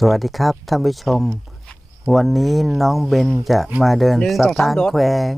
สวัสดีครับท่านผู้ชม วันนี้น้องเบนจะมาเดินหนึ่งสะสองสามพานโดด แขวง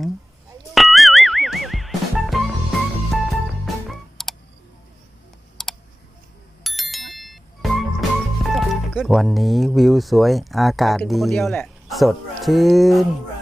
ขึ้นวันนี้วิวสวยอากาศขึ้นดี คนเดียวแหละ สดชื่นน่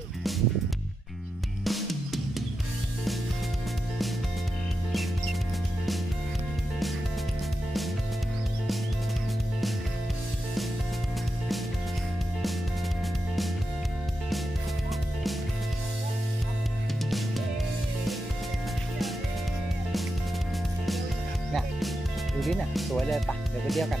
ดูดิน่ะสวยเลยปะเดี๋ยวไปเที่ยวกัน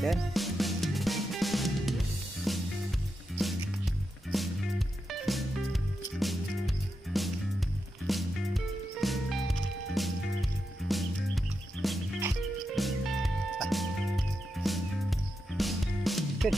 เดิน ขึ้น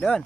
เดิน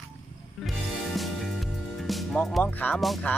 มองมองขามองขา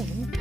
Uhum.